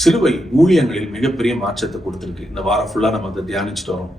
சிலுவை ஊழியங்களில் மிகப்பெரிய மாற்றத்தை கொடுத்துருக்கு. இந்த வாரம் ஃபுல்லா நம்ம அதை தியானிச்சுட்டு வரோம்.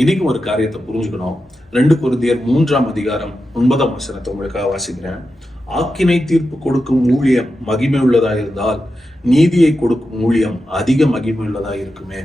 இன்னைக்கு ஒரு காரியத்தை புரிஞ்சுக்கணும். ரெண்டு குருந்தியர் மூன்றாம் அதிகாரம் ஒன்பதாம் வசனத்தை உங்களுக்காக வாசிக்கிறேன். ஆக்கினை தீர்ப்பு கொடுக்கும் ஊழியம் மகிமை உள்ளதா இருந்தால் நீதியை கொடுக்கும் ஊழியம் அதிக மகிமை உள்ளதா இருக்குமே.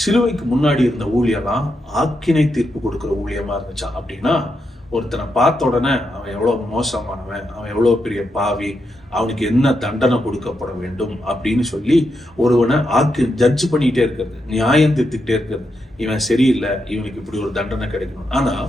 சிலுவைக்கு முன்னாடி இருந்த ஊழியெல்லாம் ஆக்கினை தீர்ப்பு கொடுக்கிற ஊழியமா இருந்துச்சா? அப்படின்னா ஒருத்தனை பார்த்த உடனே அவன் எவ்வளவு மோசமானவன் அவன் எவ்வளோ பெரிய பாவி அவனுக்கு என்ன தண்டனை கொடுக்கப்பட வேண்டும்? அப்படின்னு சொல்லி ஒருவனை ஆக்கு ஜட்ஜ் பண்ணிட்டே இருக்கிறது நியாயம் தீர்த்துக்கிட்டே இருக்கிறது. இவன் சரியில்லை இவனுக்கு இப்படி ஒரு தண்டனை கிடைக்கணும். ஆனால்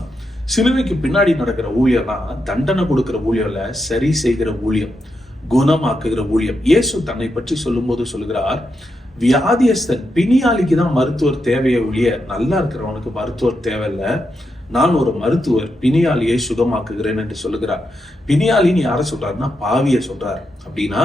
சிலுவைக்கு பின்னாடி நடக்கிற ஊழியெல்லாம் தண்டனை கொடுக்கிற ஊழியம் சரி செய்கிற ஊழியம் குணமாக்குகிற ஊழியம். இயேசு தன்னை பற்றி சொல்லும்போது சொல்லுகிறார் வியாதியஸ்தன் பிணியாளிக்கு தான் மருத்துவர் தேவையை ஒழிய நல்லா இருக்கிறவனுக்கு மருத்துவர் தேவையில்லை. நான் ஒரு மருத்துவர் பிணியாளியை சுகமாக்குகிறேன் என்று சொல்லுகிறார். பிணியாளின்னு யாரை சொல்றாருன்னா பாவிய சொல்றார். அப்படின்னா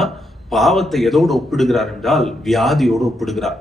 பாவத்தை எதோடு ஒப்பிடுகிறார் என்றால் வியாதியோடு ஒப்பிடுகிறார்.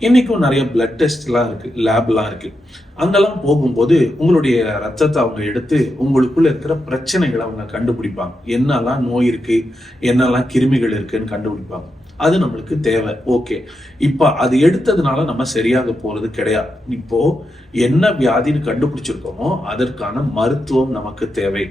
இன்னைக்கும் நிறைய பிளட் டெஸ்ட்லாம் இருக்கு லேப்லாம் இருக்கு. அங்கெல்லாம் போகும்போது உங்களுடைய ரத்தத்தை அவங்க எடுத்து உங்களுக்குள்ள இருக்கிற பிரச்சனைகளை அவங்க கண்டுபிடிப்பாங்க. என்னெல்லாம் நோய் இருக்கு என்னெல்லாம் கிருமிகள் இருக்குன்னு கண்டுபிடிப்பாங்க. அது நம்மளுக்கு தேவை. ஓகே இப்ப அது எடுத்ததுனால நம்ம சரியாக போறது கிடையாது. இப்போ என்ன வியாதின்னு கண்டுபிடிச்சிருக்கோமோ அதற்கான மருத்துவம் நமக்கு தேவை.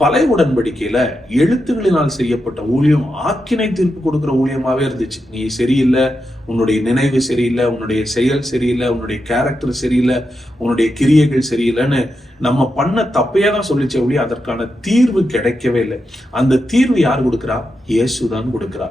பழைய உடன்படிக்கையில எழுத்துகளினால் செய்யப்பட்ட ஊழியம் ஆக்கினை தீர்ப்பு கொடுக்கிற ஊழியமாவே இருந்துச்சு. நீ சரியில்லை உன்னுடைய நினைவு சரியில்லை உன்னுடைய செயல் சரியில்லை உன்னுடைய கேரக்டர் சரியில்லை உன்னுடைய கிரியைகள் சரியில்லைன்னு நம்ம பண்ண தப்பையே தான் சொல்லிச்ச ஒழிய அதற்கான தீர்வு கிடைக்கவே இல்லை. அந்த தீர்வு யார் கொடுக்குறா? இயேசுதான் கொடுக்குறா.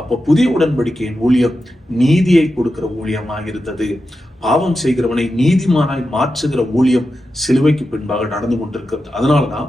அப்போ புதிய உடன்படிக்கையின் ஊழியம் நீதியை கொடுக்கிற ஊழியமாக இருந்தது. பாவம் செய்கிறவனை நீதிமானாய் மாற்றுகிற ஊழியம் சிலுவைக்கு பின்பாக நடந்து கொண்டிருக்கிறது. அதனாலதான்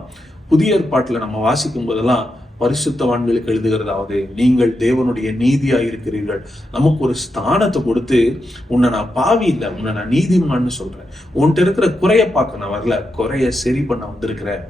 புதிய ஏற்பாட்டில் நம்ம வாசிக்கும் போதெல்லாம் பரிசுத்தவான்களுக்கு எழுதுகிறதாவது நீங்கள் தேவனுடைய நீதியா இருக்கிறீர்கள் நமக்கு ஒரு ஸ்தானத்தை கொடுத்து உன்னை நான் பாவி இல்லை உன்னை நான் நீதிமான்னு சொல்றேன். உன்கிட்ட இருக்கிற குறைய பார்க்க நான் வரல குறைய சரி பண்ண வந்திருக்கிறேன்.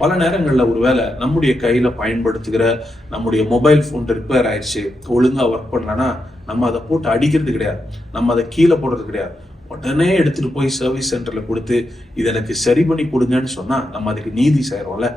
பல நேரங்களில் ஒருவேளை நம்முடைய கையில பயன்படுத்துகிற நம்முடைய மொபைல் ஃபோன் ரிப்பேர் ஆயிடுச்சு ஒழுங்கா ஒர்க் பண்ணலன்னா நம்ம அதை போட்டு அடிக்கிறது கிடையாது. நம்ம அதை கீழே போடுறது கிடையாது. உடனே எடுத்துட்டு போய் சர்வீஸ் சென்டர்ல கொடுத்து இது எனக்கு சரி பண்ணி கொடுங்கன்னு சொன்னா நம்ம அதுக்கு நீதி செய்யறோம்ல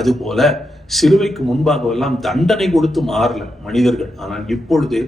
அது போல சிலுவைக்கு முன்பாக எல்லாம் தண்டனை கொடுத்து மாறல மனிதர்கள். ஆனால் இப்பொழுது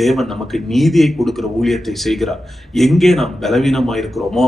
தேவன் நமக்கு நீதியை கொடுக்கிற ஊழியத்தை செய்கிறார். எங்கே நாம் பலவீனமா இருக்கிறோமோ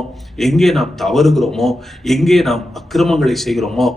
எங்கே நாம் தவறுகிறோமோ எங்கே நாம் அக்கிரமங்களை செய்கிறோமோ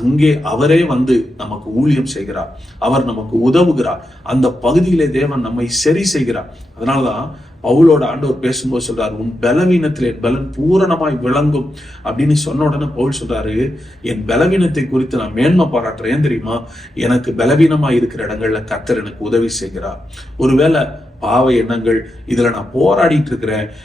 அங்கே அவரே வந்து நமக்கு ஊழியம் செய்கிறார். அவர் நமக்கு உதவுகிறார். அந்த பகுதியிலே தேவன் நம்மை சரி செய்கிறார். அதனாலதான் பவுலோட ஆண்டவர் பேசும்போது சொல்றாரு உன் பலவீனத்தில் என் பலன் பூரணமாய் விளங்கும். அப்படின்னு சொன்ன உடனே பவுல் சொல்றாரு என் பலவீனத்தை குறித்து நான் மேன்மை பாராட்டுறேன். ஏன் தெரியுமா? எனக்கு பலவீனமா இருக்கிற இடங்கள்ல கத்தர் எனக்கு உதவி செய்கிறார். ஒருவேளை பாவ எண்ணங்கள் இதுல நான் போராடிட்டு இருக்கிறேன்.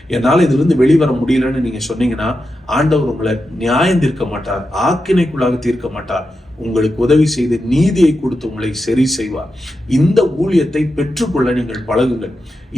என்னால இதுல இருந்து வெளிவர முடியலன்னு நீங்க சொன்னீங்கன்னா ஆண்டவர் உங்களை நியாயம் தீர்க்க மாட்டார் ஆக்கினைக்குள்ளாக தீர்க்க மாட்டார். உங்களுக்கு உதவி செய்து நீதியை கொடுத்து உங்களை சரி செய்வார். இந்த ஊழியத்தை பெற்றுக்கொள்ள நீங்கள் பழகுங்கள்.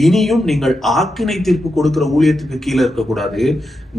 இனியும் நீங்கள் ஆக்கினை தீர்ப்பு கொடுக்கிற ஊழியத்துக்கு கீழே இருக்கக்கூடாது.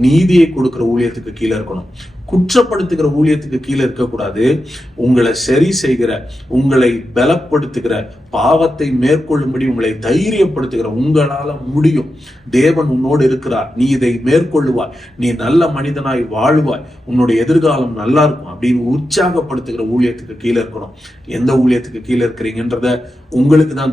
நீதியை கொடுக்கிற ஊழியத்துக்கு கீழே இருக்கணும். குற்றப்படுத்துகிற ஊழியத்துக்கு கீழே இருக்கக்கூடாது. உங்களை சரி செய்கிற உங்களை பலப்படுத்துகிற பாவத்தை மேற்கொள்ளும்படி உங்களை தைரியப்படுத்துகிற உங்களால முடியும். தேவன் உன்னோடு இருக்கிறார். நீ இதை மேற்கொள்ளுவாய். நீ நல்ல மனிதனாய் வாழ்வாய். உன்னுடைய எதிர்காலம் நல்லா இருக்கும் அப்படின்னு உற்சாகப்படுத்துகிற ஊழியத்துக்கு கீழே இருக்கணும். எந்த ஊழியத்துக்கு கீழே இருக்கிறீங்கன்றத உங்களுக்கு தான்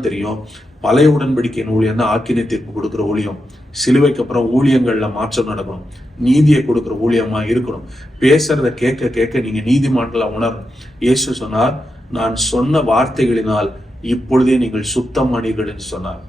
தெரியும். பழைய உடன்படிக்கையின் ஊழியம் தான் ஆக்கினை தீர்ப்பு கொடுக்கிற ஊழியம். சிலுவைக்கு அப்புறம் ஊழியங்கள்ல மாற்றம் நடக்கணும். நீதியை கொடுக்கிற ஊழியமா இருக்கணும். பேசுறத கேட்க கேட்க நீங்க நீதிமான்களா உணரணும். இயேசு சொன்னார் நான் சொன்ன வார்த்தைகளினால் இப்பொழுதே நீங்கள் சுத்தம் என்று சொன்னார்.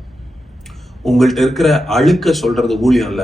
உங்கள்கிட்ட இருக்கிற அழுக்க சொல்றது ஊழியம் இல்ல.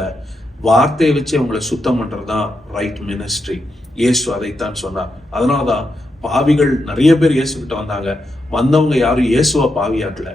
வார்த்தையை வச்சு உங்களை சுத்தம் பண்றதுதான் ரைட் மினிஸ்ட்ரி இயேசு அதைத்தான் சொன்னார். அதனாலதான் பாவிகள் நிறைய பேர் இயேசு கிட்ட வந்தாங்க. வந்தவங்க யாரும் இயேசுவா பாவியாக்கல.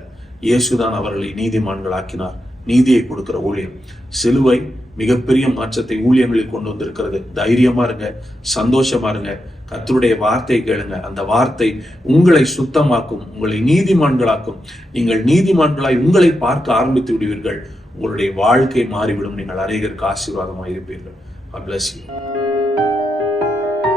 இயேசுதான் அவர்களை நீதிமான்கள் ஆக்கினார் நீதியை கொடுக்கிற ஊழியம். சிலுவை மிகப்பெரிய மாற்றத்தை ஊழியங்களில் கொண்டு வந்திருக்கிறது. தைரியமா இருங்க சந்தோஷமா இருங்க. கத்தருடைய வார்த்தை கேளுங்க. அந்த வார்த்தை உங்களை சுத்தமாக்கும் உங்களை நீதிமான்களாக்கும். நீங்கள் நீதிமான்களாய் உங்களை பார்க்க ஆரம்பித்து விடுவீர்கள். உங்களுடைய வாழ்க்கை மாறிவிடும். நீங்கள் அநேகருக்கு ஆசீர்வாதமாக இருப்பீர்கள் God யூ.